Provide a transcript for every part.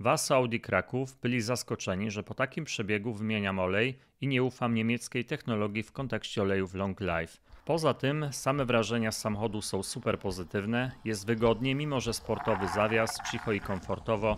Was Audi Kraków byli zaskoczeni, że po takim przebiegu wymieniam olej i nie ufam niemieckiej technologii w kontekście olejów Long Life. Poza tym same wrażenia z samochodu są super pozytywne, jest wygodnie, mimo że sportowy zawias, cicho i komfortowo.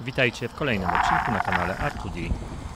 Witajcie w kolejnym odcinku na kanale R2D.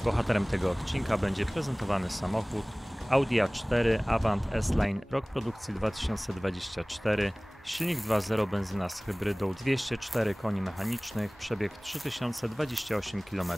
Bohaterem tego odcinka będzie prezentowany samochód Audi A4 Avant S-Line, rok produkcji 2024, silnik 2.0 benzyna z hybrydą, 204 koni mechanicznych, przebieg 3028 km.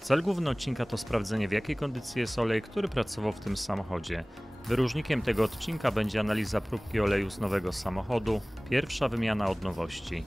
Cel główny odcinka to sprawdzenie w jakiej kondycji jest olej, który pracował w tym samochodzie. Wyróżnikiem tego odcinka będzie analiza próbki oleju z nowego samochodu, pierwsza wymiana od nowości.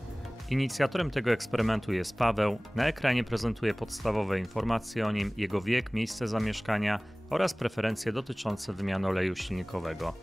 Inicjatorem tego eksperymentu jest Paweł. Na ekranie prezentuje podstawowe informacje o nim, jego wiek, miejsce zamieszkania oraz preferencje dotyczące wymiany oleju silnikowego.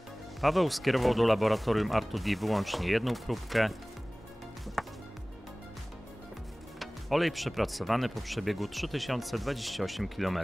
Paweł skierował do laboratorium R2D wyłącznie jedną próbkę. Olej przepracowany po przebiegu 3028 km.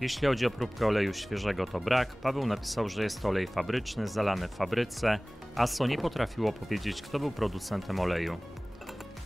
Jeśli chodzi o próbkę oleju świeżego to brak, Paweł napisał, że jest to olej fabryczny, zalany w fabryce, a SO nie potrafiło powiedzieć kto był producentem oleju.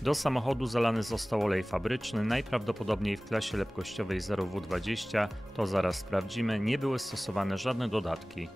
Do samochodu zalany został olej fabryczny, najprawdopodobniej w klasie lepkościowej 0W20, to zaraz sprawdzimy, nie były stosowane żadne dodatki.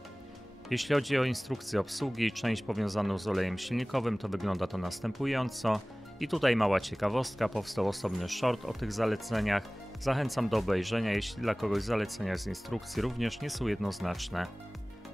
Jeśli chodzi o instrukcję obsługi i część powiązaną z olejem silnikowym, to wygląda to następująco. I tutaj mała ciekawostka, powstał osobny short o tych zaleceniach. Zachęcam do obejrzenia, jeśli dla kogoś zalecenia z instrukcji również nie są jednoznaczne.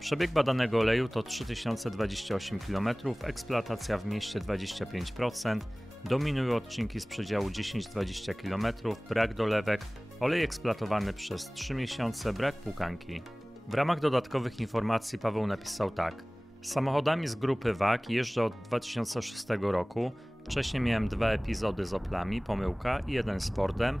Przebieg badanego oleju to 3028 km, eksploatacja w mieście 25%, Dominują odcinki z przedziału 10-20 km, brak dolewek, olej eksploatowany przez 3 miesiące, brak płukanki. W ramach dodatkowych informacji Paweł napisał tak. Samochodami z grupy WAG jeżdżę od 2006 roku. Wcześniej miałem dwa epizody z Oplami, pomyłka i jeden z Fordem.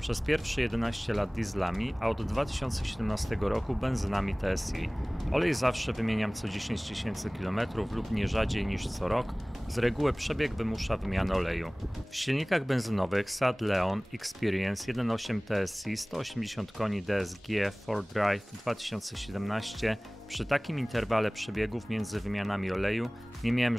Przez pierwsze 11 lat dieslami, a od 2017 roku benzynami TSI. Olej zawsze wymieniam co 10 tysięcy kilometrów lub nie rzadziej niż co rok. Z reguły przebieg wymusza wymianę oleju. W silnikach benzynowych Sad Leon Experience 1.8 TSI 180 koni DSG 4Drive 2017 przy takim interwale przebiegów między wymianami oleju nie miałem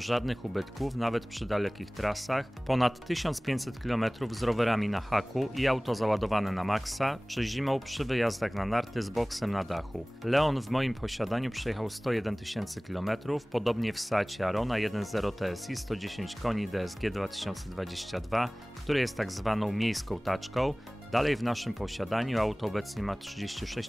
żadnych ubytków, nawet przy dalekich trasach. Ponad 1500 km z rowerami na haku i auto załadowane na maksa, czy zimą przy wyjazdach na narty z boksem na dachu. Leon w moim posiadaniu przejechał 101 tysięcy km, podobnie w Sacie Arona 1.0 TSI 110 koni DSG 2022, który jest tak zwaną miejską taczką, Dalej w naszym posiadaniu auto obecnie ma 36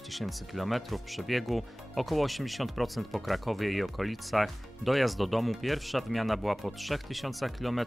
tysięcy km przebiegu, około 80% po Krakowie i okolicach. Dojazd do domu pierwsza wymiana była po 3000 km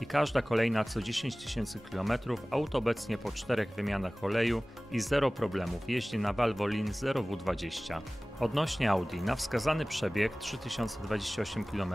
i każda kolejna co 10 tysięcy km. Auto obecnie po czterech wymianach oleju i zero problemów. Jeździ na Valvoline 0W20. Odnośnie Audi, na wskazany przebieg 3028 km,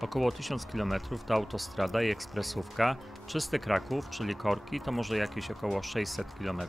około 1000 km to autostrada i ekspresówka, czysty Kraków, czyli korki, to może jakieś około 600 km,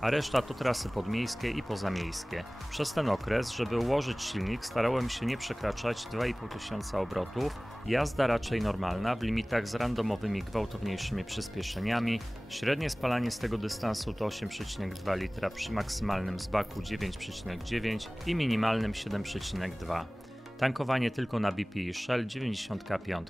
a reszta to trasy podmiejskie i pozamiejskie. Przez ten okres, żeby ułożyć silnik, starałem się nie przekraczać 2500 obrotów, jazda raczej normalna, w limitach z randomowymi gwałtowniejszymi przyspieszeniami, średnie spalanie z tego dystansu to 8,2 litra przy maksymalnym z baku 9,9 i minimalnym 7,2. Tankowanie tylko na BP i Shell 95.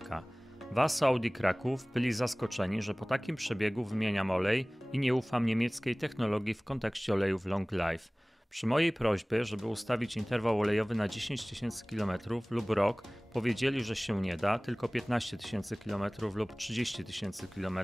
Was Audi Kraków byli zaskoczeni, że po takim przebiegu wymieniam olej i nie ufam niemieckiej technologii w kontekście olejów Long Life. Przy mojej prośbie, żeby ustawić interwał olejowy na 10 tysięcy km lub rok, powiedzieli, że się nie da, tylko 15 tysięcy km lub 30 tysięcy km.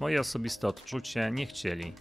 Moje osobiste odczucie nie chcieli.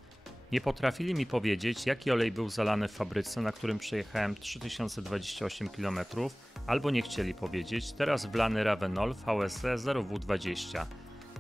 Nie potrafili mi powiedzieć, jaki olej był zalany w fabryce, na którym przejechałem 3028 km, albo nie chcieli powiedzieć, teraz wlany Ravenol VSE 0W20.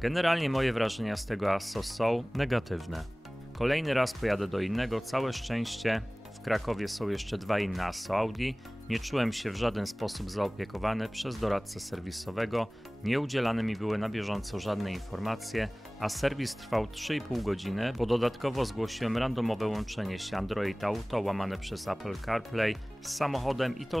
Generalnie moje wrażenia z tego ASO są negatywne. Kolejny raz pojadę do innego, całe szczęście. W Krakowie są jeszcze dwa inne ASO Audi. Nie czułem się w żaden sposób zaopiekowany przez doradcę serwisowego, nie udzielane mi były na bieżąco żadne informacje, a serwis trwał 3,5 godziny, bo dodatkowo zgłosiłem randomowe łączenie się Android Auto łamane przez Apple CarPlay z samochodem i to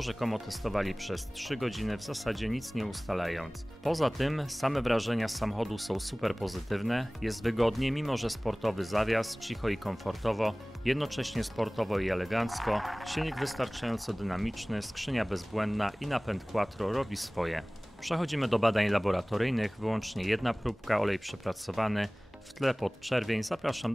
rzekomo testowali przez 3 godziny, w zasadzie nic nie ustalając. Poza tym same wrażenia z samochodu są super pozytywne, jest wygodnie, mimo że sportowy zawias, cicho i komfortowo, jednocześnie sportowo i elegancko, silnik wystarczająco dynamiczny, skrzynia bezbłędna i napęd quattro robi swoje. Przechodzimy do badań laboratoryjnych, wyłącznie jedna próbka, olej przepracowany, w tle pod czerwień zapraszam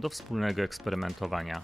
do wspólnego eksperymentowania.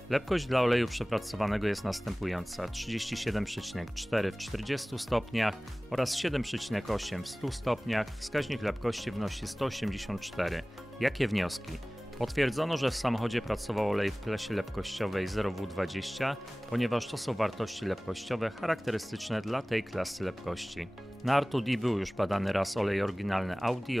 Lepkość dla oleju przepracowanego jest następująca: 37,4 w 40 stopniach oraz 7,8 w 100 stopniach. Wskaźnik lepkości wynosi 184. Jakie wnioski? Potwierdzono, że w samochodzie pracował olej w klasie lepkościowej 0W20, ponieważ to są wartości lepkościowe charakterystyczne dla tej klasy lepkości. Na R2D był już badany raz olej oryginalny Audi,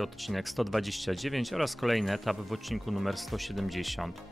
odcinek 129 oraz kolejny etap w odcinku numer 170.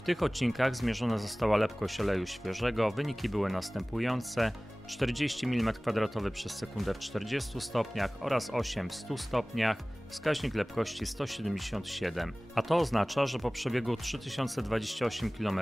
W tych odcinkach zmierzona została lepkość oleju świeżego, wyniki były następujące: 40 mm2 przez sekundę w 40 stopniach oraz 8 w 100 stopniach, wskaźnik lepkości 177. A to oznacza, że po przebiegu 3028 km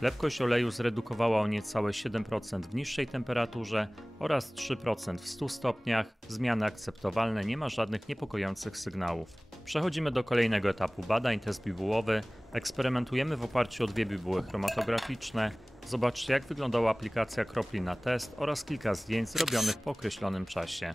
lepkość oleju zredukowała o niecałe 7% w niższej temperaturze oraz 3% w 100 stopniach. Zmiany akceptowalne, nie ma żadnych niepokojących sygnałów. Przechodzimy do kolejnego etapu badań, test bibułowy. Eksperymentujemy w oparciu o dwie bibuły chromatograficzne. Zobaczcie jak wyglądała aplikacja kropli na test oraz kilka zdjęć zrobionych po określonym czasie.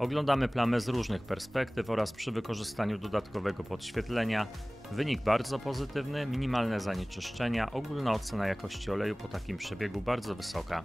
Oglądamy plamę z różnych perspektyw oraz przy wykorzystaniu dodatkowego podświetlenia. Wynik bardzo pozytywny, minimalne zanieczyszczenia, ogólna ocena jakości oleju po takim przebiegu bardzo wysoka.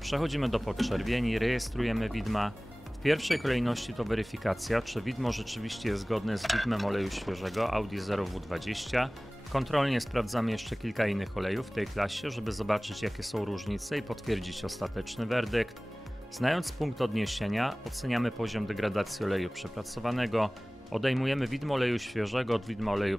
Przechodzimy do podczerwieni, rejestrujemy widma. W pierwszej kolejności to weryfikacja, czy widmo rzeczywiście jest zgodne z widmem oleju świeżego Audi 0W20. Kontrolnie sprawdzamy jeszcze kilka innych olejów w tej klasie, żeby zobaczyć jakie są różnice i potwierdzić ostateczny werdykt. Znając punkt odniesienia, oceniamy poziom degradacji oleju przepracowanego, odejmujemy widmo oleju świeżego od widma oleju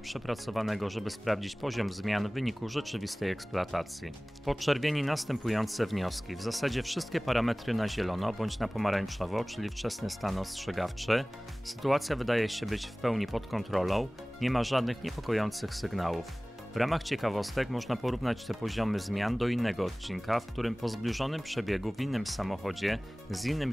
przepracowanego, żeby sprawdzić poziom zmian w wyniku rzeczywistej eksploatacji. Podczerwieni następujące wnioski. W zasadzie wszystkie parametry na zielono bądź na pomarańczowo, czyli wczesny stan ostrzegawczy. Sytuacja wydaje się być w pełni pod kontrolą, nie ma żadnych niepokojących sygnałów. W ramach ciekawostek można porównać te poziomy zmian do innego odcinka, w którym po zbliżonym przebiegu w innym samochodzie, z innym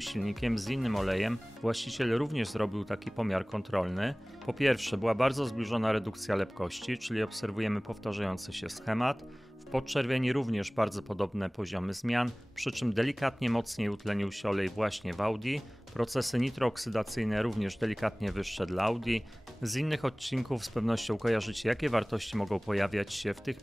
silnikiem, z innym olejem, właściciel również zrobił taki pomiar kontrolny. Po pierwsze, była bardzo zbliżona redukcja lepkości, czyli obserwujemy powtarzający się schemat. W podczerwieni również bardzo podobne poziomy zmian, przy czym delikatnie mocniej utlenił się olej właśnie w Audi, Procesy nitrooksydacyjne również delikatnie wyższe dla Audi. Z innych odcinków z pewnością kojarzycie, jakie wartości mogą pojawiać się w tych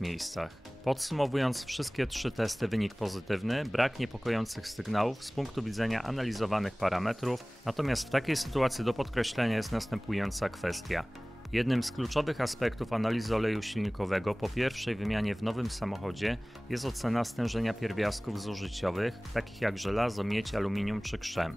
miejscach. Podsumowując wszystkie trzy testy, wynik pozytywny, brak niepokojących sygnałów z punktu widzenia analizowanych parametrów, natomiast w takiej sytuacji do podkreślenia jest następująca kwestia. Jednym z kluczowych aspektów analizy oleju silnikowego po pierwszej wymianie w nowym samochodzie jest ocena stężenia pierwiastków zużyciowych, takich jak żelazo, miedź, aluminium czy krzem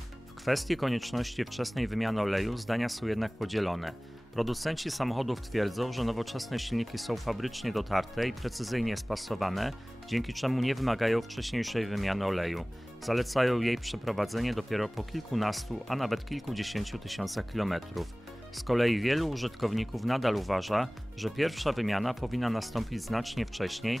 kwestii konieczności wczesnej wymiany oleju zdania są jednak podzielone. Producenci samochodów twierdzą, że nowoczesne silniki są fabrycznie dotarte i precyzyjnie spasowane, dzięki czemu nie wymagają wcześniejszej wymiany oleju. Zalecają jej przeprowadzenie dopiero po kilkunastu, a nawet kilkudziesięciu tysiącach kilometrów. Z kolei wielu użytkowników nadal uważa, że pierwsza wymiana powinna nastąpić znacznie wcześniej,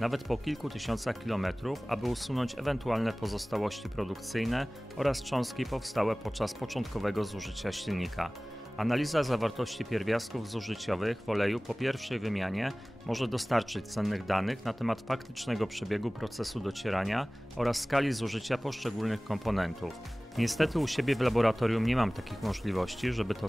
nawet po kilku tysiącach kilometrów, aby usunąć ewentualne pozostałości produkcyjne oraz cząstki powstałe podczas początkowego zużycia silnika. Analiza zawartości pierwiastków zużyciowych w oleju po pierwszej wymianie może dostarczyć cennych danych na temat faktycznego przebiegu procesu docierania oraz skali zużycia poszczególnych komponentów. Niestety u siebie w laboratorium nie mam takich możliwości, żeby to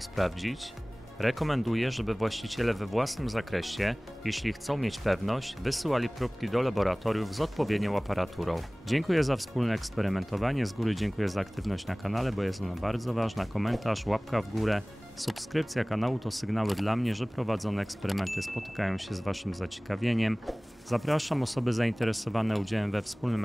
sprawdzić. Rekomenduję, żeby właściciele we własnym zakresie, jeśli chcą mieć pewność, wysyłali próbki do laboratoriów z odpowiednią aparaturą. Dziękuję za wspólne eksperymentowanie. Z góry dziękuję za aktywność na kanale, bo jest ona bardzo ważna. Komentarz, łapka w górę. Subskrypcja kanału to sygnały dla mnie, że prowadzone eksperymenty spotykają się z Waszym zaciekawieniem. Zapraszam osoby zainteresowane udziałem we wspólnym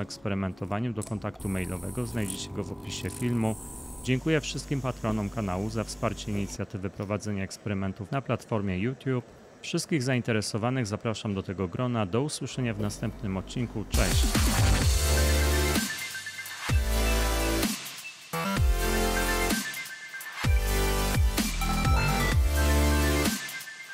eksperymentowaniu do kontaktu mailowego. Znajdziecie go w opisie filmu. Dziękuję wszystkim patronom kanału za wsparcie inicjatywy prowadzenia eksperymentów na platformie YouTube. Wszystkich zainteresowanych zapraszam do tego grona. Do usłyszenia w następnym odcinku. Cześć!